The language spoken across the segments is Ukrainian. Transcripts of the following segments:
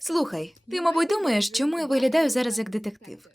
Слухай, ти, мабуть, думаєш, чому я виглядаю зараз як детектив.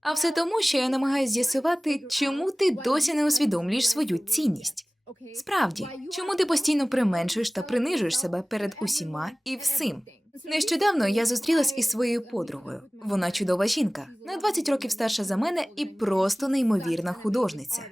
А все тому, що я намагаюся з'ясувати, чому ти досі не усвідомлюєш свою цінність. Справді, чому ти постійно применшуєш та принижуєш себе перед усіма і всім? Нещодавно я зустрілась із своєю подругою. Вона чудова жінка, на 20 років старша за мене і просто неймовірна художниця.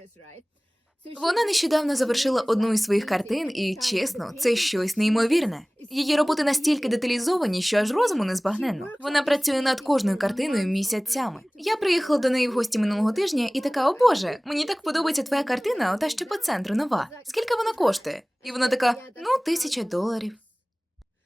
Вона нещодавно завершила одну із своїх картин, і чесно, це щось неймовірне. Її роботи настільки деталізовані, що аж розуму не збагненно. Вона працює над кожною картиною місяцями. Я приїхала до неї в гості минулого тижня і така: о Боже, мені так подобається твоя картина, ота що по центру нова. Скільки вона коштує? І вона така: ну, тисяча доларів.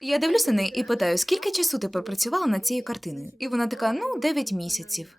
Я дивлюся на неї і питаю, скільки часу ти пропрацювала над цією картиною? І вона така: ну, 9 місяців.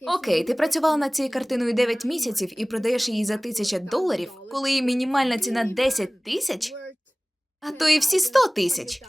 Окей, ти працювала над цією картиною 9 місяців і продаєш її за тисяча доларів, коли її мінімальна ціна 10 тисяч, а то і всі 100 тисяч.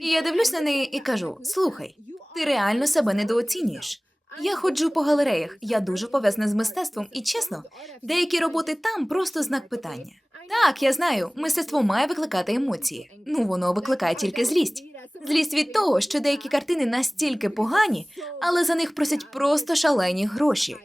І я дивлюсь на неї і кажу: слухай, ти реально себе недооцінюєш. Я ходжу по галереях, я дуже пов'язана з мистецтвом, і чесно, деякі роботи там просто знак питання. Так, я знаю, мистецтво має викликати емоції. Ну, воно викликає тільки злість. Злість від того, що деякі картини настільки погані, але за них просять просто шалені гроші.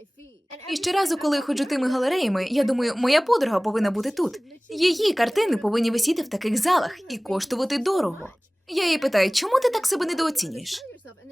І щоразу, коли я ходжу тими галереями, я думаю, моя подруга повинна бути тут. Її картини повинні висіти в таких залах і коштувати дорого. Я її питаю, чому ти так себе недооцінюєш?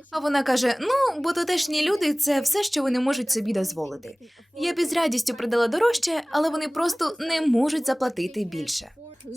А вона каже: ну, бо тутешні люди це все, що вони можуть собі дозволити. Я б із радістю продала дорожче, але вони просто не можуть заплатити більше.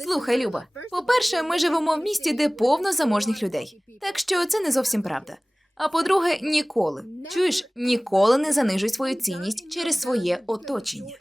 Слухай, Люба, по-перше, ми живемо в місті, де повно заможних людей, так що це не зовсім правда. А по-друге, ніколи чуєш, ніколи не занижуй свою цінність через своє оточення.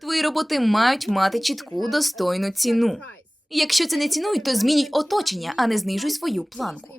Твої роботи мають мати чітку достойну ціну. Якщо це не цінують, то змінюй оточення, а не знижуй свою планку.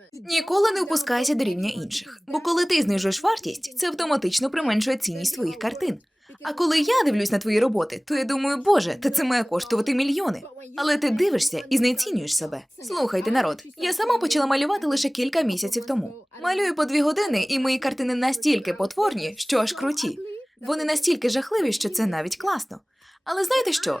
Ніколи не опускайся до рівня інших, бо коли ти знижуєш вартість, це автоматично применшує цінність твоїх картин. А коли я дивлюсь на твої роботи, то я думаю, боже, та це має коштувати мільйони. Але ти дивишся і знецінюєш себе. Слухайте, народ, я сама почала малювати лише кілька місяців тому. Малюю по дві години, і мої картини настільки потворні, що аж круті. Вони настільки жахливі, що це навіть класно. Але знаєте що?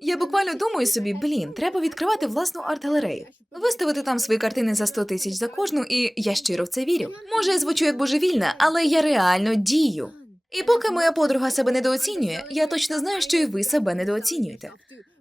Я буквально думаю собі, блін, треба відкривати власну арт-галерею. Виставити там свої картини за 100 тисяч за кожну, і я щиро в це вірю. Може, я звучу як божевільна, але я реально дію. І поки моя подруга себе недооцінює, я точно знаю, що і ви себе недооцінюєте.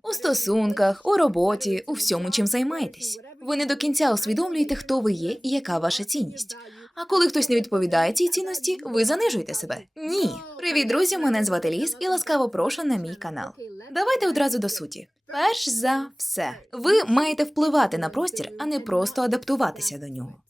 У стосунках, у роботі, у всьому, чим займаєтесь. Ви не до кінця усвідомлюєте, хто ви є і яка ваша цінність. А коли хтось не відповідає цій цінності, ви занижуєте себе. Ні. Привіт, друзі! Мене звати Ліс і ласкаво прошу на мій канал. Давайте одразу до суті. Перш за все, ви маєте впливати на простір, а не просто адаптуватися до нього.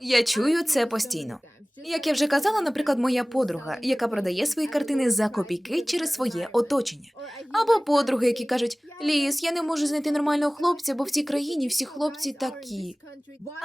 Я чую це постійно. Як я вже казала, наприклад, моя подруга, яка продає свої картини за копійки через своє оточення, або подруги, які кажуть: Ліс, я не можу знайти нормального хлопця, бо в цій країні всі хлопці такі.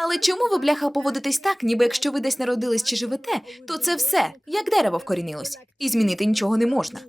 Але чому ви, бляха, поводитесь так, ніби якщо ви десь народились чи живете, то це все, як дерево вкорінилось, і змінити нічого не можна.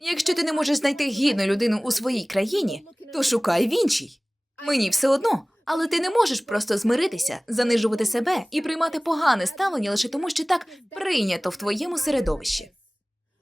Якщо ти не можеш знайти гідну людину у своїй країні, то шукай в іншій. Мені все одно, але ти не можеш просто змиритися, занижувати себе і приймати погане ставлення лише тому, що так прийнято в твоєму середовищі.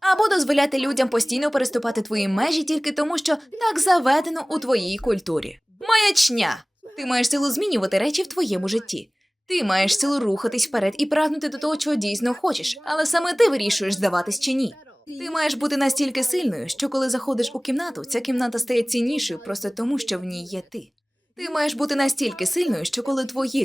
Або дозволяти людям постійно переступати твої межі тільки тому, що так заведено у твоїй культурі. Маячня! Ти маєш силу змінювати речі в твоєму житті. Ти маєш силу рухатись вперед і прагнути до того, чого дійсно хочеш, але саме ти вирішуєш, здаватись чи ні. Ти маєш бути настільки сильною, що коли заходиш у кімнату, ця кімната стає ціннішою просто тому, що в ній є ти. Ти маєш бути настільки сильною, що коли твої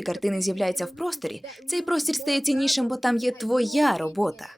картини з'являються в просторі, цей простір стає ціннішим, бо там є твоя робота.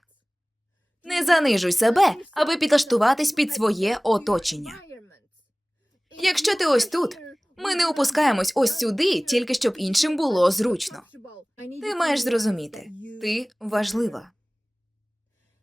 Не занижуй себе, аби підлаштуватись під своє оточення. Якщо ти ось тут, ми не опускаємось ось сюди, тільки щоб іншим було зручно. Ти маєш зрозуміти, ти важлива.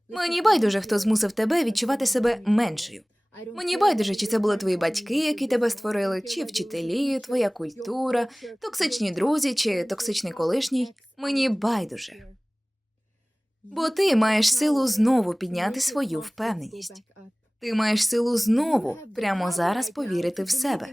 Мені байдуже, хто змусив тебе відчувати себе меншою. Мені байдуже, чи це були твої батьки, які тебе створили, чи вчителі, твоя культура, токсичні друзі чи токсичний колишній. Мені байдуже. Бо ти маєш силу знову підняти свою впевненість. Ти маєш силу знову прямо зараз повірити в себе.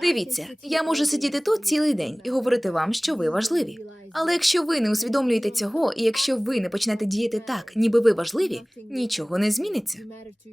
Дивіться, я можу сидіти тут цілий день і говорити вам, що ви важливі. Але якщо ви не усвідомлюєте цього, і якщо ви не почнете діяти так, ніби ви важливі, нічого не зміниться.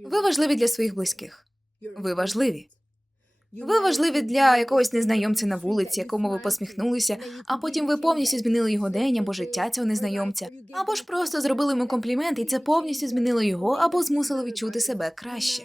Ви важливі для своїх близьких. Ви важливі. Ви важливі для якогось незнайомця на вулиці, якому ви посміхнулися, а потім ви повністю змінили його день або життя цього незнайомця, або ж просто зробили йому комплімент, і це повністю змінило його або змусило відчути себе краще.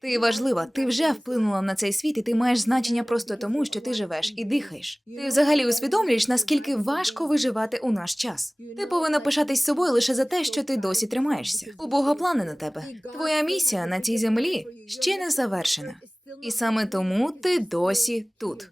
Ти важлива, ти вже вплинула на цей світ, і ти маєш значення просто тому, що ти живеш і дихаєш. Ти взагалі усвідомлюєш, наскільки важко виживати у наш час. Ти повинна пишатись собою лише за те, що ти досі тримаєшся. У Бога плани на тебе. Твоя місія на цій землі ще не завершена. І саме тому ти досі тут.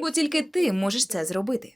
Бо тільки ти можеш це зробити.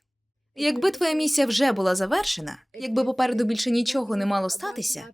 Якби твоя місія вже була завершена, якби попереду більше нічого не мало статися,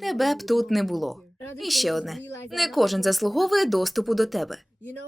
тебе б тут не було. І ще одне: не кожен заслуговує доступу до тебе.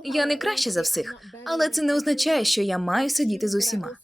Я не краще за всіх, але це не означає, що я маю сидіти з усіма.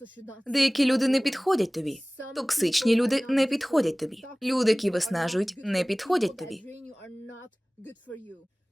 Деякі люди не підходять тобі. Токсичні люди не підходять тобі. Люди, які виснажують, не підходять тобі.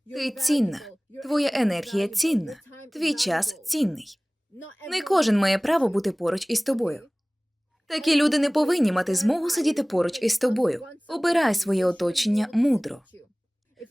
Ти цінна. Твоя енергія цінна. Твій час цінний. Не кожен має право бути поруч із тобою. Такі люди не повинні мати змогу сидіти поруч із тобою. Обирай своє оточення мудро.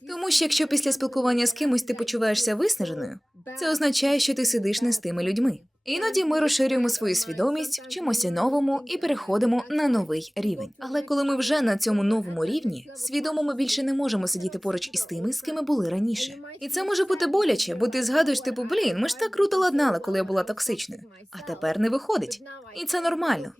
Тому що якщо після спілкування з кимось ти почуваєшся виснаженою, це означає, що ти сидиш не з тими людьми. Іноді ми розширюємо свою свідомість, вчимося новому і переходимо на новий рівень. Але коли ми вже на цьому новому рівні, свідомо ми більше не можемо сидіти поруч із тими, з ким ми були раніше. І це може бути боляче, бо ти згадуєш, типу, блін, ми ж так круто ладнали, коли я була токсичною. А тепер не виходить. І це нормально.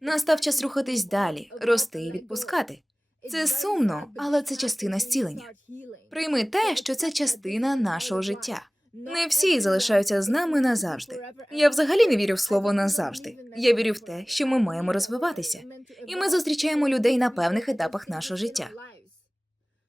Настав час рухатись далі, рости і відпускати. Це сумно, але це частина зцілення. Прийми те, що це частина нашого життя. Не всі залишаються з нами назавжди. Я взагалі не вірю в слово назавжди. Я вірю в те, що ми маємо розвиватися, і ми зустрічаємо людей на певних етапах нашого життя.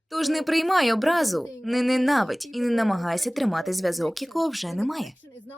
Тож не приймай образу, не ненавидь і не намагайся тримати зв'язок, якого вже немає.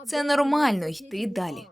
Це нормально йти далі.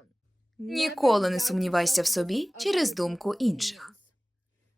Ніколи не сумнівайся в собі через думку інших.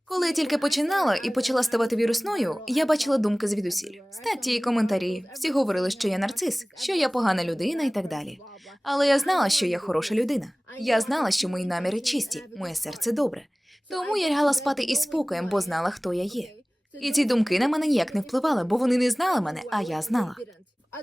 Коли я тільки починала і почала ставати вірусною, я бачила думки звідусіль. Статті і коментарі. Всі говорили, що я нарцис, що я погана людина і так далі. Але я знала, що я хороша людина. Я знала, що мої наміри чисті, моє серце добре. Тому я лягала спати із спокоєм, бо знала, хто я є. І ці думки на мене ніяк не впливали, бо вони не знали мене, а я знала.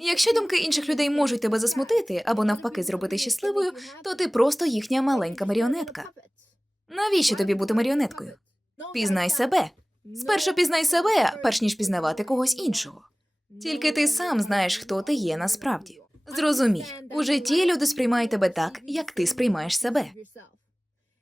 Якщо думки інших людей можуть тебе засмутити або навпаки зробити щасливою, то ти просто їхня маленька маріонетка. Навіщо тобі бути маріонеткою? Пізнай себе. Спершу пізнай себе, перш ніж пізнавати когось іншого. Тільки ти сам знаєш, хто ти є насправді. Зрозумій, у житті люди сприймають тебе так, як ти сприймаєш себе.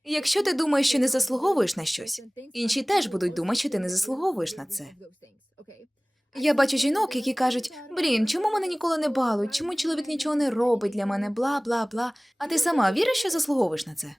Якщо ти думаєш, що не заслуговуєш на щось, інші теж будуть думати, що ти не заслуговуєш на це. Я бачу жінок, які кажуть: блін, чому мене ніколи не балують, чому чоловік нічого не робить для мене, бла бла бла. А ти сама віриш, що заслуговуєш на це?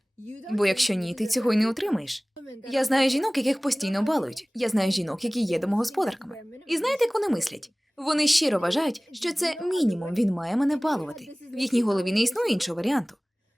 Бо якщо ні, ти цього й не отримаєш. Я знаю жінок, яких постійно балують. Я знаю жінок, які є домогосподарками. І знаєте, як вони мислять? Вони щиро вважають, що це мінімум він має мене балувати. В їхній голові не існує іншого варіанту.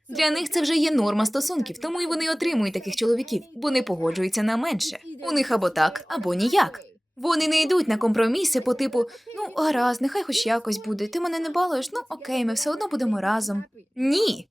Для них це вже є норма стосунків, тому й вони отримують таких чоловіків, бо не погоджуються на менше. У них або так, або ніяк. Вони не йдуть на компроміси по типу ну гаразд, нехай хоч якось буде. Ти мене не балуєш, ну окей, ми все одно будемо разом. Ні.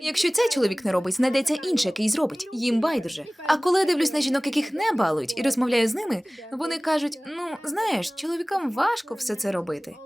Якщо цей чоловік не робить, знайдеться інший, який зробить. Їм байдуже. А коли я дивлюсь на жінок, яких не балують, і розмовляю з ними, вони кажуть: ну знаєш, чоловікам важко все це робити.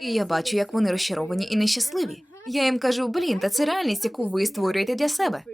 І я бачу, як вони розчаровані і нещасливі. Я їм кажу, блін, та це реальність, яку ви створюєте для себе.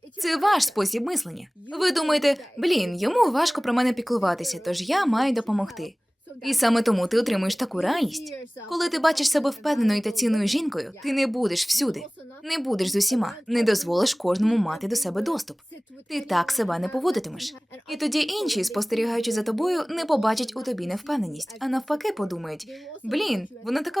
Це ваш спосіб мислення. Ви думаєте, блін, йому важко про мене піклуватися, тож я маю допомогти. І саме тому ти отримуєш таку реальність. Коли ти бачиш себе впевненою та цінною жінкою, ти не будеш всюди, не будеш з усіма, не дозволиш кожному мати до себе доступ. Ти так себе не поводитимеш. І тоді інші, спостерігаючи за тобою, не побачать у тобі невпевненість, а навпаки подумають: блін, вона така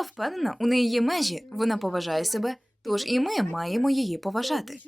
впевнена, у неї є межі, вона поважає себе, тож і ми маємо її поважати.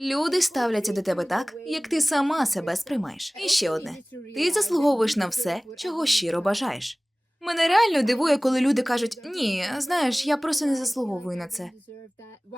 Люди ставляться до тебе так, як ти сама себе сприймаєш. І ще одне: ти заслуговуєш на все, чого щиро бажаєш. Мене реально дивує, коли люди кажуть: ні, знаєш, я просто не заслуговую на це.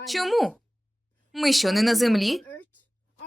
Чому? Ми що, не на землі?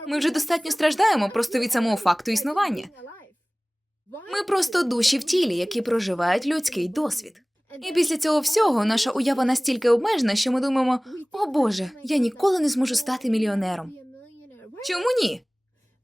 Ми вже достатньо страждаємо просто від самого факту існування. Ми просто душі в тілі, які проживають людський досвід. І після цього всього наша уява настільки обмежена, що ми думаємо: о Боже, я ніколи не зможу стати мільйонером. Чому ні?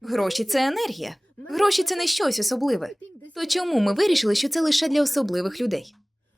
Гроші це енергія. Гроші це не щось особливе. То чому ми вирішили, що це лише для особливих людей?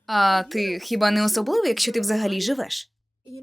А ти хіба не особливий, якщо ти взагалі живеш?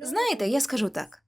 Знаєте, я скажу так.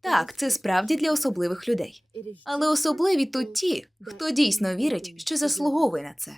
Так, це справді для особливих людей. Але особливі тут ті, хто дійсно вірить, що заслуговує на це.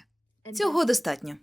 Цього достатньо.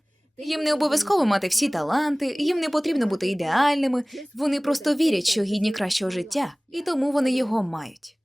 Їм не обов'язково мати всі таланти, їм не потрібно бути ідеальними. Вони просто вірять, що гідні кращого життя, і тому вони його мають.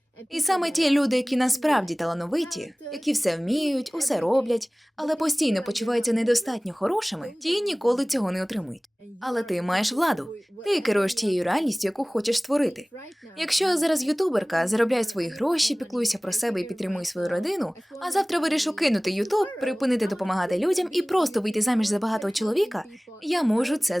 І саме ті люди, які насправді талановиті, які все вміють, усе роблять, але постійно почуваються недостатньо хорошими, ті ніколи цього не отримують. Але ти маєш владу, ти керуєш тією реальністю, яку хочеш створити. Якщо я зараз ютуберка, заробляю свої гроші, піклуюся про себе і підтримую свою родину, а завтра вирішу кинути Ютуб, припинити допомагати людям і просто вийти заміж за багатого чоловіка, я можу це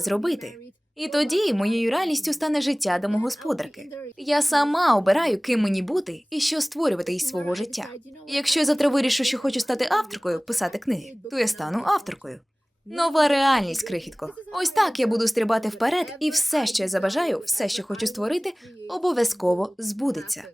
зробити. І тоді моєю реальністю стане життя домогосподарки. Я сама обираю, ким мені бути і що створювати із свого життя. Якщо я завтра вирішу, що хочу стати авторкою, писати книги, то я стану авторкою. Нова реальність, крихітко. Ось так я буду стрибати вперед, і все, що я забажаю, все, що хочу створити, обов'язково збудеться.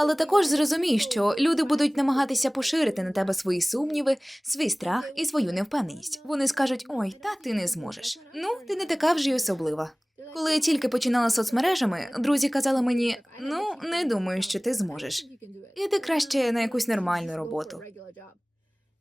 Але також зрозумій, що люди будуть намагатися поширити на тебе свої сумніви, свій страх і свою невпевненість. Вони скажуть: ой, та ти не зможеш. Ну, ти не така вже й особлива. Коли я тільки починала соцмережами, друзі казали мені: ну, не думаю, що ти зможеш. Іди краще на якусь нормальну роботу.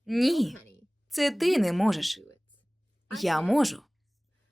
Ні, це ти не можеш. Я можу.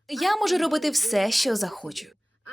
Я можу робити все, що захочу,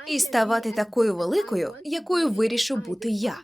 і ставати такою великою, якою вирішу бути я.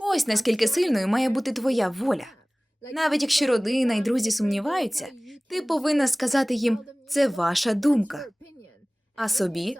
Ось наскільки сильною має бути твоя воля. Навіть якщо родина і друзі сумніваються, ти повинна сказати їм це ваша думка. А собі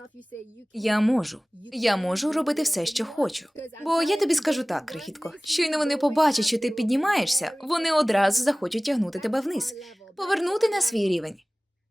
я можу. Я можу робити все, що хочу. Бо я тобі скажу так, крихітко. Щойно вони побачать, що ти піднімаєшся, вони одразу захочуть тягнути тебе вниз, повернути на свій рівень.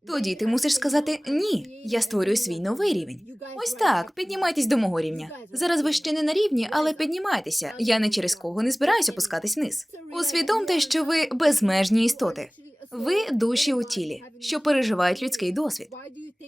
Тоді ти мусиш сказати ні, я створюю свій новий рівень. Ось так, піднімайтесь до мого рівня. Зараз ви ще не на рівні, але піднімайтеся. Я не через кого не збираюся опускатись вниз. Усвідомте, що ви безмежні істоти. Ви душі у тілі, що переживають людський досвід.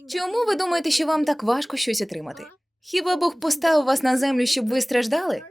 Чому ви думаєте, що вам так важко щось отримати? Хіба Бог поставив вас на землю, щоб ви страждали?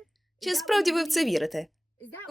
Чи справді ви в це вірите?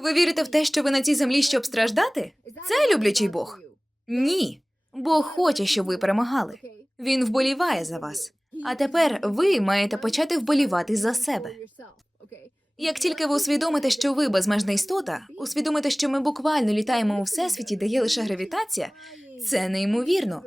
Ви вірите в те, що ви на цій землі, щоб страждати? Це люблячий Бог? Ні. Бог хоче, щоб ви перемагали. Він вболіває за вас. А тепер ви маєте почати вболівати за себе. Як тільки ви усвідомите, що ви безмежна істота, усвідомите, що ми буквально літаємо у всесвіті, де є лише гравітація, це неймовірно.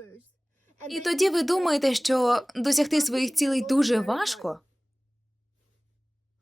І тоді ви думаєте, що досягти своїх цілей дуже важко?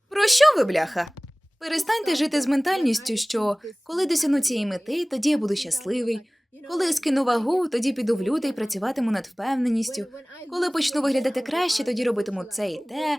Про що ви, бляха? Перестаньте жити з ментальністю, що коли досягну цієї мети, тоді я буду щасливий. Коли скину вагу, тоді піду в люди і працюватиму над впевненістю. Коли почну виглядати краще, тоді робитиму це і те.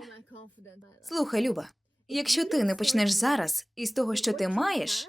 Слухай, Люба, якщо ти не почнеш зараз із того, що ти маєш,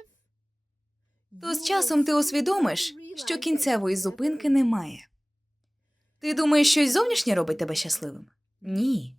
то з часом ти усвідомиш, що кінцевої зупинки немає. Ти думаєш, щось зовнішнє робить тебе щасливим? Ні.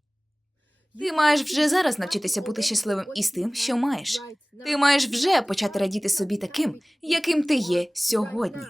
Ти маєш вже зараз навчитися бути щасливим із тим, що маєш. Ти маєш вже почати радіти собі таким, яким ти є сьогодні.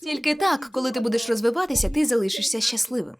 Тільки так, коли ти будеш розвиватися, ти залишишся щасливим.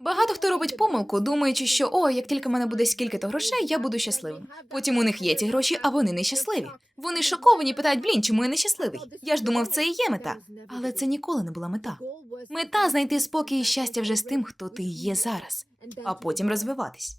Багато хто робить помилку, думаючи, що о, як тільки в мене буде скільки-то грошей, я буду щасливим. Потім у них є ці гроші, а вони нещасливі. Вони шоковані, питають, блін, чому я нещасливий? Я ж думав, це і є мета. Але це ніколи не була мета. Мета знайти спокій і щастя вже з тим, хто ти є зараз, а потім розвиватись.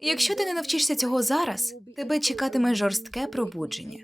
Якщо ти не навчишся цього зараз, тебе чекатиме жорстке пробудження.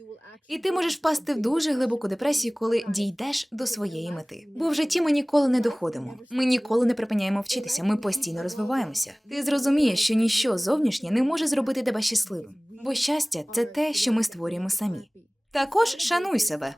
І ти можеш впасти в дуже глибоку депресію, коли дійдеш до своєї мети. Бо в житті ми ніколи не доходимо. Ми ніколи не припиняємо вчитися. Ми постійно розвиваємося. Ти зрозумієш, що ніщо зовнішнє не може зробити тебе щасливим, бо щастя це те, що ми створюємо самі. Також шануй себе.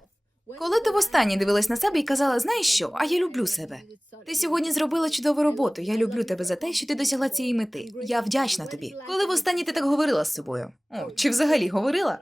Коли ти востаннє дивилась на себе і казала, знаєш що, а я люблю себе. Ти сьогодні зробила чудову роботу. Я люблю тебе за те, що ти досягла цієї мети. Я вдячна тобі. Коли востаннє ти так говорила з собою? О, чи взагалі говорила?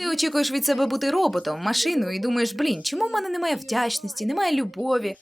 Ти очікуєш від себе бути роботом, машиною, і думаєш, блін, чому в мене немає вдячності, немає любові?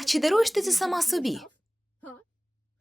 А чи даруєш ти це сама собі?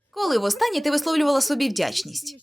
Коли востаннє ти висловлювала собі вдячність?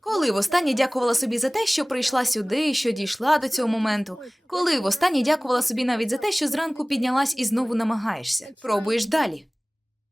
Коли востаннє дякувала собі за те, що прийшла сюди, що дійшла до цього моменту? Коли востаннє дякувала собі навіть за те, що зранку піднялась і знову намагаєшся? Пробуєш далі.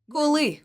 Коли?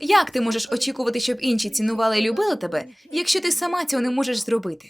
Як ти можеш очікувати, щоб інші цінували і любили тебе, якщо ти сама цього не можеш зробити?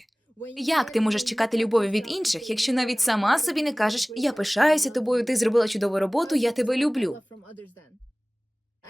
Як ти можеш чекати любові від інших, якщо навіть сама собі не кажеш Я пишаюся тобою, ти зробила чудову роботу, я тебе люблю.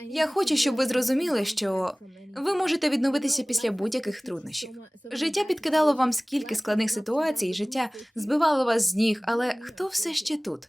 Я хочу, щоб ви зрозуміли, що ви можете відновитися після будь-яких труднощів. Життя підкидало вам скільки складних ситуацій, життя збивало вас з ніг, але хто все ще тут?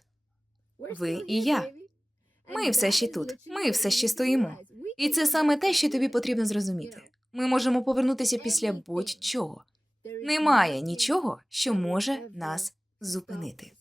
Ви і я. Ми все ще тут, ми все ще стоїмо. І це саме те, що тобі потрібно зрозуміти. Ми можемо повернутися після будь-чого. Немає нічого, що може нас зупинити.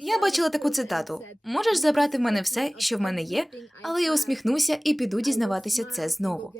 Я бачила таку цитату: можеш забрати в мене все, що в мене є, але я усміхнуся і піду дізнаватися це знову.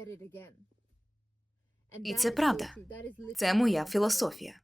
І це правда. Це моя філософія.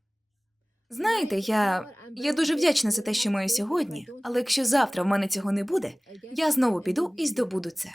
Знаєте, я, я дуже вдячна за те, що маю сьогодні, але якщо завтра в мене цього не буде, я знову піду і здобуду це.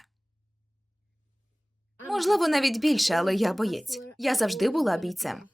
Можливо, навіть більше, але я боєць. Я завжди була бійцем.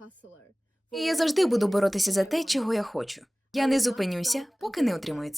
І я завжди буду боротися за те, чого я хочу. Я не зупинюся, поки не отримую.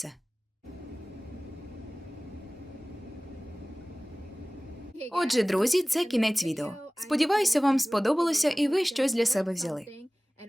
Отже, друзі, це кінець відео. Сподіваюся, вам сподобалося і ви щось для себе взяли.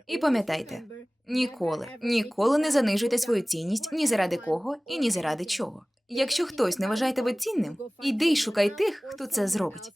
І пам'ятайте, ніколи, ніколи не занижуйте свою цінність ні заради кого і ні заради чого. Якщо хтось не вважає тебе цінним, іди й шукай тих, хто це зробить.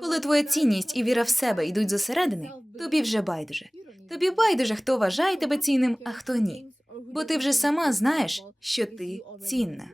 Коли твоя цінність і віра в себе йдуть зосередини, тобі вже байдуже. Тобі байдуже, хто вважає тебе цінним, а хто ні. Бо ти вже сама знаєш, що ти цінна.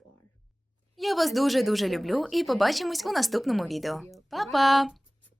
Я вас дуже дуже люблю і побачимось у наступному відео. Па-па!